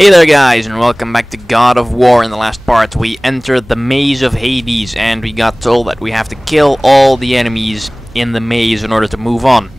Hey there guys and welcome back to God of War. In the last part we entered the maze of Hades and we got told that we have to kill all the enemies in the maze in order to move on.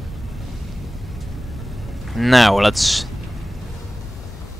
Now let's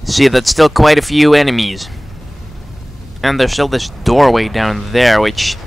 see that's still quite a few enemies. And there's still this doorway down there which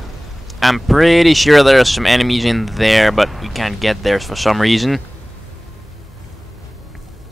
I'm pretty sure there's some enemies in there but we can't get there for some reason.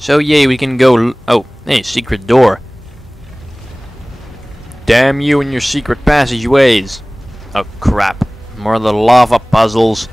So yay, we can go... oh, hey, secret door. Damn you and your secret passageways. Oh crap, more of the lava puzzles.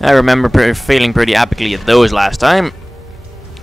I remember pre failing pretty epically at those last time.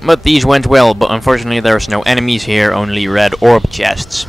But these went well, but unfortunately there's no enemies here, only red orb chests.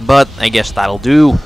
But I guess that'll do.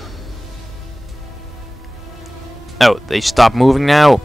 Oh, they stopped moving now?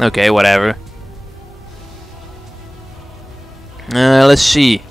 Okay, whatever. Uh, let's see.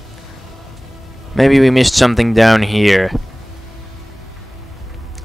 Maybe we missed something down here.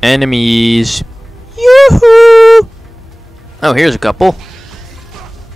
Enemies. Yoo-hoo! Oh, here's a couple.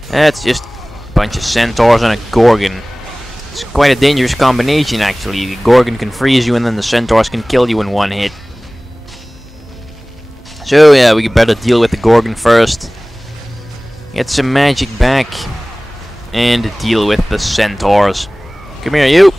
That's just a bunch of centaurs and a gorgon. It's quite a dangerous combination, actually. The gorgon can freeze you and then the centaurs can kill you in one hit. So, yeah, we better deal with the gorgon first. Get some magic back and deal with the centaurs. Come here, you.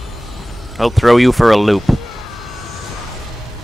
I'll throw you for a loop.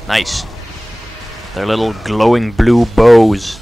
Nice. Their little glowing blue bows.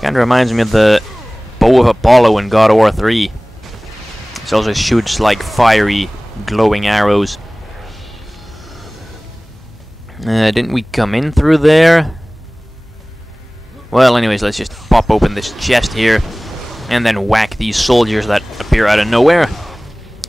Kinda reminds me of the bow of Apollo in God of War 3. It also shoots like fiery, glowing arrows. Uh, didn't we come in through there? Well, anyways, let's just pop open this chest here and then whack these soldiers that appear out of nowhere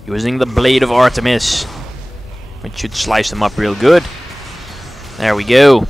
using the Blade of Artemis which should slice them up real good. There we go.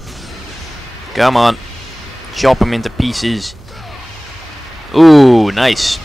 Come on. Chop them into pieces. Ooh nice.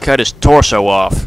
Cut his torso off.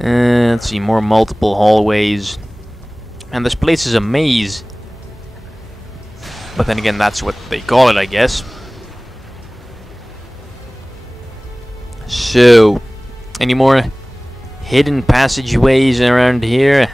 Uh, let's see more multiple hallways. And this place is a maze. But then again that's what they call it I guess So, any more hidden passageways around here?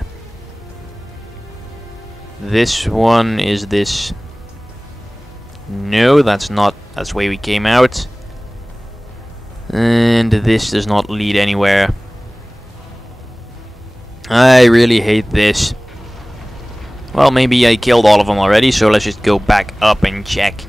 This one is this. No, that's not. That's the way we came out. And this does not lead anywhere. I really hate this. Well, maybe I killed all of them already, so let's just go back up and check.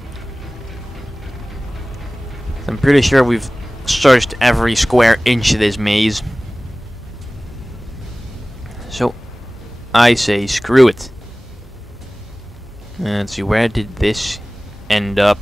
I'm pretty sure we've searched every square inch of this maze. So, I say screw it. Let's see, where did this end up?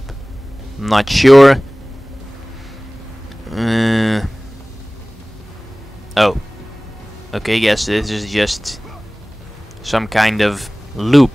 I'm not sure. Uh, oh. Okay, guess this is just some kind of loop.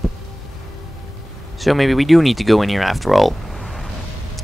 So maybe we do need to go in here after all.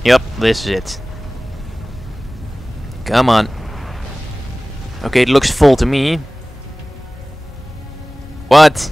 Yep, this is it. Come on. Okay, it looks full to me. What?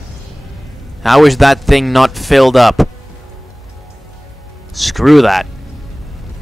How is that thing not filled up? Screw that.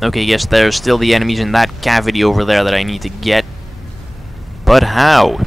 Okay, yes, there's still the enemies in that cavity over there that I need to get. But how?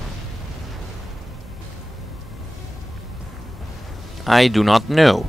I do not know.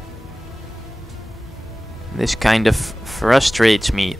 This kind of frustrates me.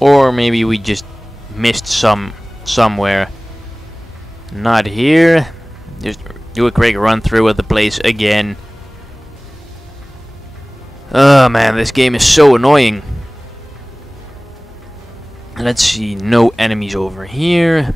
Or maybe we just missed some somewhere. Not here. Just do a quick run through of the place again. Oh man, this game is so annoying. Let's see, no enemies over here.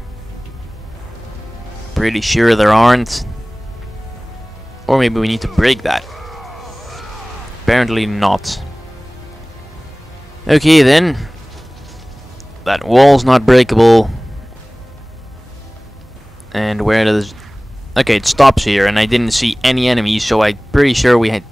Pretty sure there aren't. Or maybe we need to break that. Apparently not. Okay then, that wall's not breakable. And where does... Okay, it stops here, and I didn't see any enemies, so I'm pretty sure we had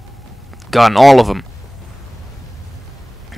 gotten all of them.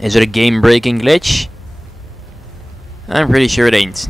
Is it a game-breaking glitch? I'm pretty sure it ain't.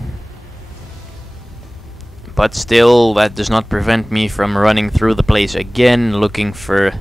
But still, that does not prevent me from running through the place again, looking for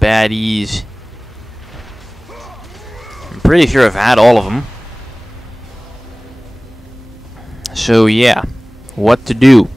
baddies. I'm pretty sure I've had all of them. So yeah, what to do?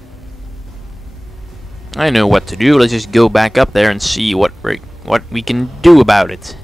I know what to do. Let's just go back up there and see what we what we can do about it.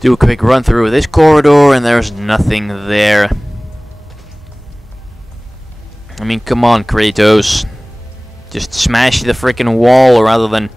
Do a quick run through this corridor, and there's nothing there. I mean, come on, Kratos. Just smash the freaking wall rather than...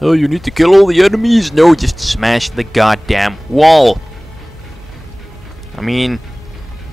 Oh, you need to kill all the enemies? No, just smash the goddamn wall. I mean...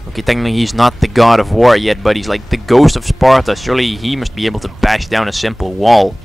Okay, technically he's not the god of war yet, but he's like the ghost of Sparta. Surely he must be able to bash down a simple wall.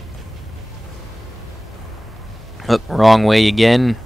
Oh, wrong way again.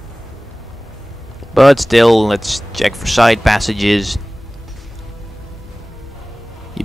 But still, let's check for side passages.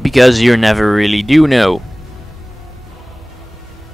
Because you never really do know.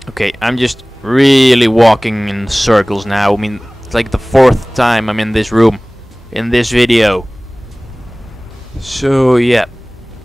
Okay, I'm just really walking in circles now. I mean, it's like the fourth time I'm in this room. In this video. So, yeah.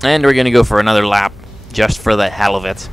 And we're gonna go for another lap. Just for the hell of it.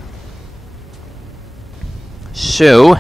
So...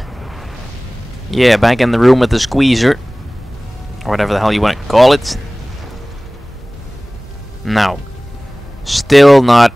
Yeah, back in the room with the squeezer. Or whatever the hell you want to call it. Now. Still not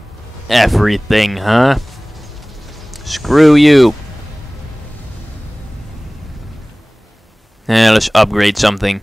everything, huh? Screw you. Eh, let's upgrade something.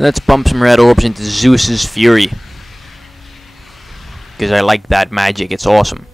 Let's pump some red orbs into Zeus's Fury. Because I like that magic, it's awesome.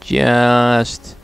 Just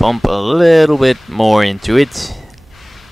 pump a little bit more into it.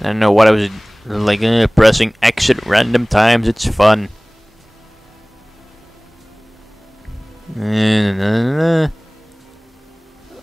I don't know what I was like uh, pressing X at random times. It's fun.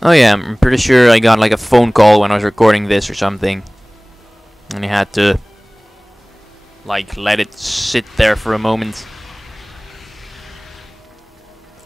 Oh yeah, I'm pretty sure I got like a phone call when I was recording this or something. And I had to like let it sit there for a moment.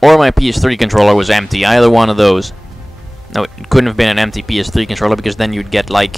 Or my PS3 controller was empty, either one of those. No, it couldn't have been an empty PS3 controller because then you'd get like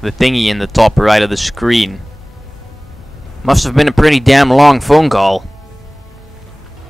the thingy in the top right of the screen. Must have been a pretty damn long phone call.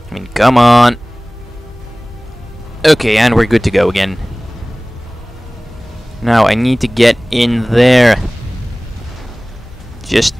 I mean, come on. Okay, and we're good to go again. Now, I need to get in there. Just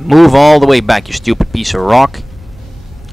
move all the way back, you stupid piece of rock.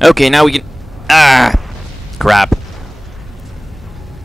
Okay, now we can... Ah! Crap.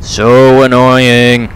So annoying.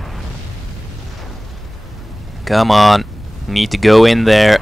Come on. Need to go in there.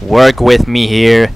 Work with me here.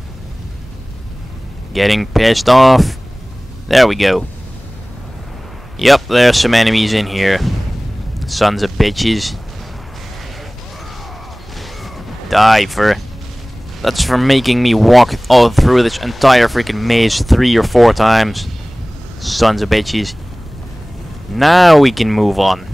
Getting pissed off. There we go. Yep, there's some enemies in here. Sons of bitches. Die for... That's for making me walk all through this entire freaking maze three or four times. Sons of bitches. Now we can move on.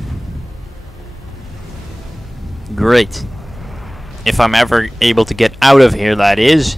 Great. If I'm ever able to get out of here, that is.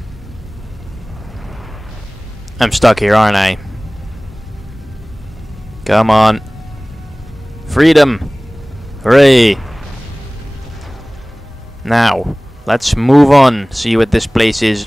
I'm stuck here, aren't I? Come on. Freedom! Hooray! Now, let's move on, see what this place is.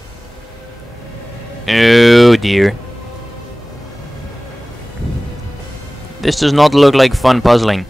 Oh dear. This does not look like fun puzzling.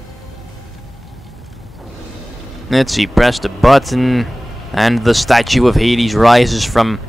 Let's see, press the button and the statue of Hades rises from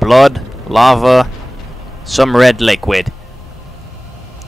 blood, lava, some red liquid.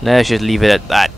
Let's just leave it at that.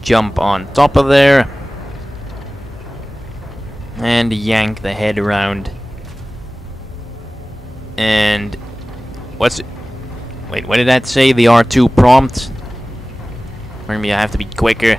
Jump on top of there. And yank the head around. And what's it? Wait, what did that say? The R2 prompt? Maybe I have to be quicker.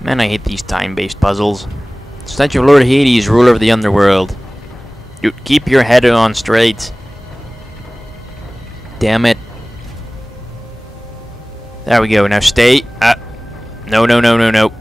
Man, I hate these time-based puzzles. Statue of Lord Hades, ruler of the underworld. Dude, keep your head on straight. Damn it. There we go, now stay. Uh, no, no, no, no, no.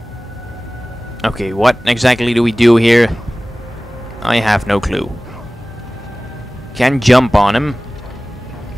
Okay, what exactly do we do here? I have no clue. Can jump on him.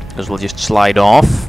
Because we'll just slide off.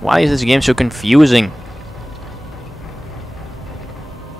Why is this game so confusing?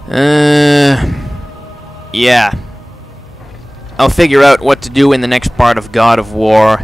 Uh, yeah. I'll figure out what to do in the next part of God of War.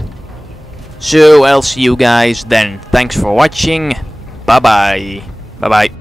So, I'll see you guys then. Thanks for watching. Bye-bye. Bye-bye.